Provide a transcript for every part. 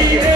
She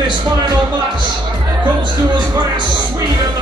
this final match comes to us via Sweden,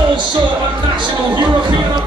also a national European and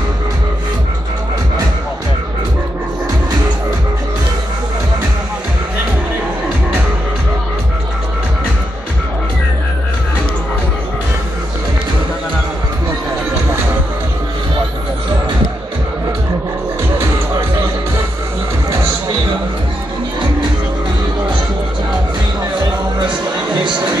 history.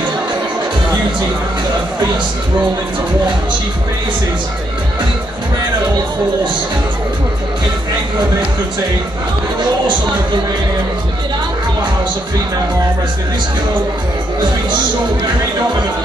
Beauty and a beast rolled into one. She faces an incredible force in Eglė Vaitkutė, an awesome Lithuanian powerhouse of female arm wrestling. This girl has been so very dominant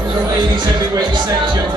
in the ladies heavyweight section.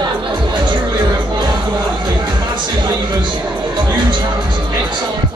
Truly a remarkable athlete, massive levers, huge hands, excellent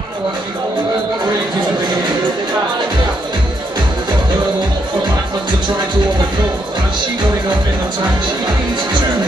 Bäcman to overcome, and she got enough in the tank. She needs two.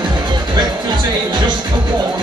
Vector just the one.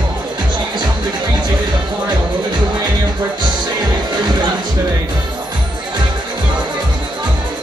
She is undefeated in the final. The Lithuanian went sailing through the heats today.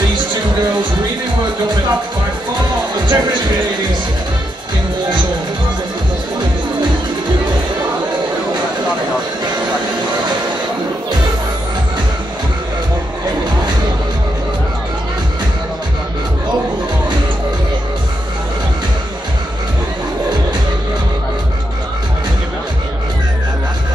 These two girls really were dominant by far the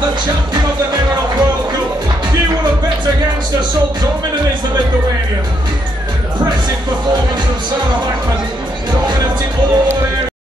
the champion of the Nemiroff World Cup. Few would have bet against her, so dominant is the Lithuanian.